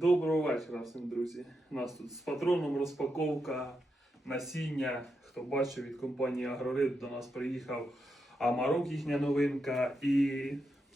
Доброго вечора всім, друзі. У нас тут з патроном розпаковка насіння. Хто бачив від компанії Агрорит до нас приїхав Амарок, їхня новинка, і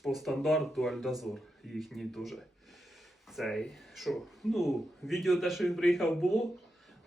по стандарту Альдазор їхній теж. Цей. Що? Ну, відео те, що він приїхав, було,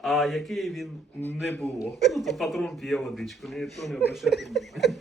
а який він не було. Ну, то патрон п'є водичку, не то не внимання.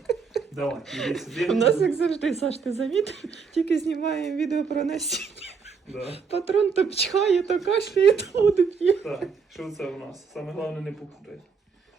Давай, іди сюди. У нас, як завжди, Саш, ти замітив, тільки знімаємо відео про насіння. Да. Патрон то пчхає, то кашляє, то воду п'є. Так, що це у нас? Саме головне не попутай.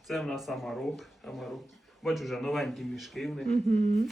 Це в нас амарок. Амарок. Бачу, вже новенькі мішки в них. Угу.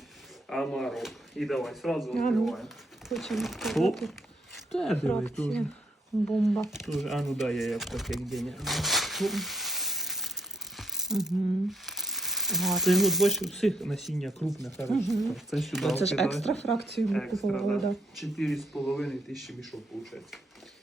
Амарок. І давай, зразу А ну. відкриваємо. Хочемо Оп. відкривати. Та Фракція. Бомба. Тоже, а ну дай я як так як день. Угу. Це от бачу всіх насіння крупне, хороше. Це сюди. Це ж екстра фракцію ми Екстра, купували, да. да. 4,5 тисячі мішок виходить.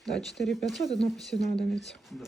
Да, 4500, одна посівна одиниця. Да.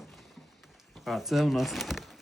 А, це у нас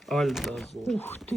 Альдазор. Ух ти,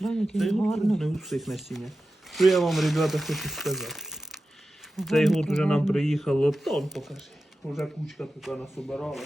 глянь, який Це його гарний. крупне у всіх насіння. Що я вам, ребята, хочу сказати. Цей Гарний, год вже нам гарний. приїхало, тон покажи. Уже кучка така насобиралась.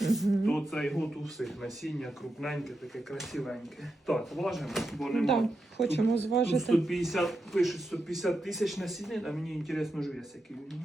Мгм. То цей год у всіх насіння крупненьке, таке красивеньке. Так, важимо, бо нема. Да, хочемо Тут зважити. 150, пишуть 150 тисяч насіння, а мені інтересно ж вес, який він.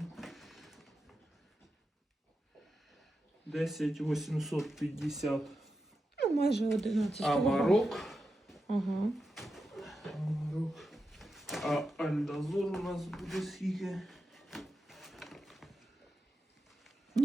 10 850 Ну, майже 11 амарок. Ага. Амарок. А альдазор у нас буде скільки?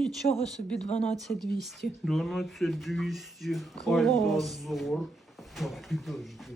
Нічого собі 12200. 12200 Клас. альдазор. Так, підожди.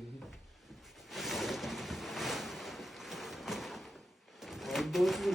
Альдазор.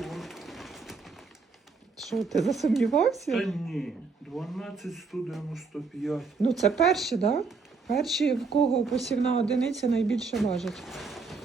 Що, ти засумнівався? Та ні, 12195. Ну, це перші, так? Да? Перші, в кого посівна одиниця найбільше важить.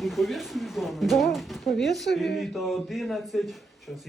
Ну, по весу відомо. Да, по весові. Еліта 11. Зараз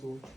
золото.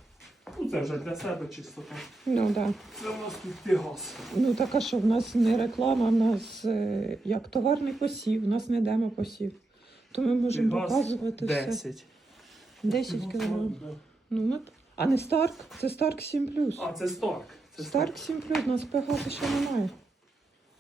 Ну, це вже для себе чисто так. Ну, да. Це у нас тут Пегас. Ну, так а що, в нас не реклама, в нас е, як товарний посів, в нас не демо посів. То ми можемо Пегас показувати все. 10. 10 кг. Ну, ми... А не Старк, це Старк 7 А, це Старк. Це Старк 7 у нас Пегаса ще немає.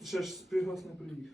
Ще ж Пегас не приїхав.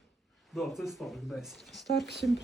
Да, це Старк 10. Старк 7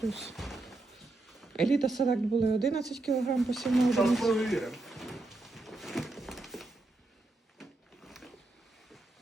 Еліта Селект були 11 кг посівна Зараз одиниця. провіримо.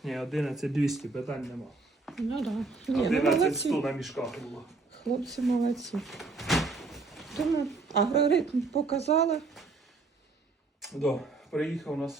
Ні, 11 200, питань нема. Ну так. Да. Ні, ну 11 молодці. 100 на мішках було. Хлопці молодці. Тому агроритм показали. Да, приїхав у нас